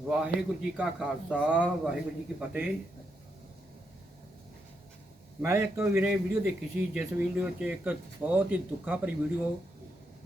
ਵਾਹਿਗੁਰੂ ਜੀ ਕਾ ਖਾਲਸਾ, ਵਾਹਿਗੁਰੂ ਜੀ ਕੀ ਫਤਿਹ। ਮੈਂ ਇੱਕ ਵੀਰੇ ਵੀਡੀਓ ਦੇਖੀ ਸੀ, ਜਿਸ ਵੀਡੀਓ 'ਚ ਇੱਕ ਬਹੁਤ ਹੀ ਦੁੱਖਾਂ ਭਰੀ ਵੀਡੀਓ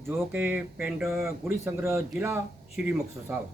ਜੋ ਕਿ ਪਿੰਡ ਗੁੜੀ ਸੰਗਰ ਜ਼ਿਲ੍ਹਾ ਸ਼੍ਰੀ ਮੁਕਤਸਰ ਸਾਹਿਬ।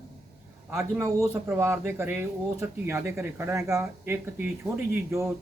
ਅੱਜ ਮੈਂ ਉਸ ਪਰਿਵਾਰ ਦੇ ਘਰੇ, ਉਸ ਧੀਆਂ ਦੇ ਘਰੇ ਖੜਾ ਹੈਗਾ। ਇੱਕ ਧੀ ਛੋਟੀ ਜੀ ਜੋ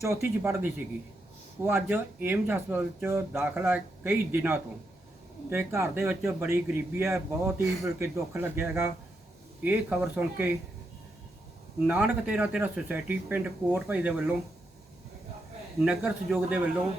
ਚੌਥੀ 'ਚ ਪੜ੍ਹਦੀ ਸੀਗੀ। ਉਹ ਅੱਜ ਏਮਜ ਹਸਪਤਾਲ 'ਚ ਦਾਖਲਾ ਹੈ ਕਈ ਦਿਨਾਂ ਤੋਂ ਤੇ ਘਰ ਦੇ ਵਿੱਚ ਬੜੀ ਗਰੀਬੀ ਹੈ, ਬਹੁਤ ਹੀ ਬਲਕਿ ਦੁੱਖ ਲੱਗਿਆ ਹੈਗਾ। ਇਹ ਖਬਰ ਸੁਣ ਕੇ ਨਾਨਕ ਤੇਰਾ ਤੇਰਾ ਸੁਸਾਇਟੀ ਪਿੰਡ ਕੋਟ ਭਾਈ ਦੇ ਵੱਲੋਂ, ਨਗਰ ਸਹਿਯੋਗ ਦੇ ਵੱਲੋਂ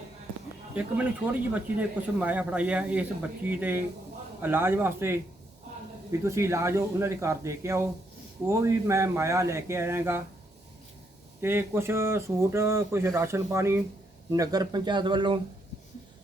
ਇੱਕ ਮੈਨੂੰ ਛੋਟੀ ਜਿਹੀ ਬੱਚੀ ਨੇ ਕੁਝ ਮਾਇਆ ਫੜਾਈ ਹੈ ਇਸ ਬੱਚੀ ਦੇ ਇਲਾਜ ਵਾਸਤੇ ਵੀ ਤੁਸੀਂ ਇਲਾਜ ਉਹਨਾਂ ਦੇ ਘਰ ਦੇ ਕੇ ਆਓ। ਉਹ ਵੀ ਮੈਂ ਮਾਇਆ ਲੈ ਕੇ ਆਇਆਗਾ ਤੇ ਕੁਝ ਸੂਟ ਕੁਝ ਰਾਸ਼ਨ ਪਾਣੀ ਨਗਰ ਪੰਚਾਇਤ ਵੱਲੋਂ,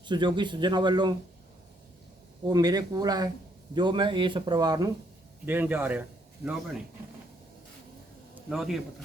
ਸਹਿਯੋਗੀ ਸੱਜਣਾ ਵੱਲੋਂ ਉਹ ਮੇਰੇ ਕੋਲ ਹੈ ਜੋ ਮੈਂ ਇਸ ਪਰਿਵਾਰ ਨੂੰ ਦੇਣ ਜਾ ਰਿਹਾ। ਲਓ ਭੈਣੇ। ਲਓ ਦੀ ਪਤਾ।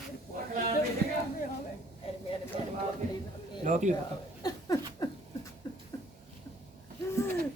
ਲਓ ਦੀ ਪਤਾ।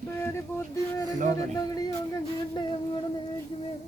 ਮੇਰੇ ਬੋਦੀ ਮੇਰੇ ਲਓ। ਨਗੜੀ ਹੋ ਗਈ ਜਿੱਡੇ ਮੋੜ ਦੇ ਵਿੱਚ ਮੇਰੇ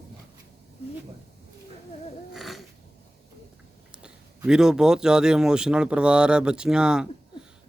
ਵੀਰੋ ਬਹੁਤ ਜ਼ਿਆਦਾ ਇਮੋਸ਼ਨਲ ਪਰਿਵਾਰ ਹੈ ਬੱਚੀਆਂ।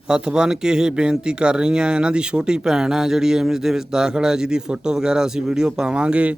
ਹੱਥ ਬੰਨ ਕੇ ਇਹ ਬੇਨਤੀ ਕਰ ਰਹੀਆਂ ਇਹਨਾਂ ਦੀ ਛੋਟੀ ਭੈਣ ਹੈ ਜਿਹੜੀ ਏਮਸ ਦੇ ਵਿੱਚ ਦਾਖਲ ਹੈ ਜਿਹਦੀ ਫੋਟੋ ਵਗੈਰਾ ਅਸੀਂ ਵੀਡੀਓ ਪਾਵਾਂਗੇ।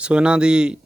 ਸੋ ਇਹਨਾਂ ਦੀ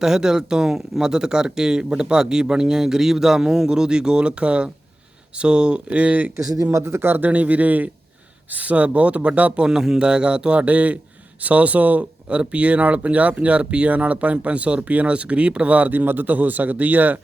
ਤਹਿ ਦਿਲ ਤੋਂ ਮਦਦ ਕਰਕੇ ਵਡਭਾਗੀ ਬਣੀਏ। ਗਰੀਬ ਦਾ ਮੂੰਹ ਗੁਰੂ ਦੀ ਗੋਲਖ। ਸੋ ਇਹ ਕਿਸੇ ਦੀ ਮਦਦ ਕਰ ਦੇਣੀ ਵੀਰੇ, ਸ- ਬਹੁਤ ਵੱਡਾ ਪੁੰਨ ਹੁੰਦਾ ਹੈਗਾ। ਤੁਹਾਡੇ 100-100 ਰੁਪਏ ਨਾਲ 50-50 ਰੁਪਏ ਨਾਲ 5-500 ਰੁਪਏ ਨਾਲ ਇਸ ਗਰੀਬ ਪਰਿਵਾਰ ਦੀ ਮਦਦ ਹੋ ਸਕਦੀ ਹੈ।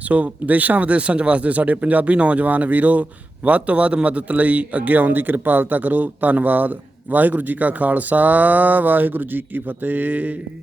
ਸੋ ਦੇਸ਼ਾਂ ਵਿਦੇਸ਼ਾਂ 'ਚ ਵਸਦੇ ਸਾਡੇ ਪੰਜਾਬੀ ਨੌਜਵਾਨ ਵੀਰੋ, ਵੱਧ ਤੋਂ ਵੱਧ ਮਦਦ ਲਈ ਅੱਗੇ ਆਉਣ ਦੀ ਕਿਰਪਾਲਤਾ ਕਰੋ। ਧੰਨਵਾਦ। ਵਾਹਿਗੁਰੂ ਜੀ ਕਾ ਖਾਲਸਾ, ਵਾਹਿਗੁਰੂ ਜੀ ਕੀ ਫਤਿਹ।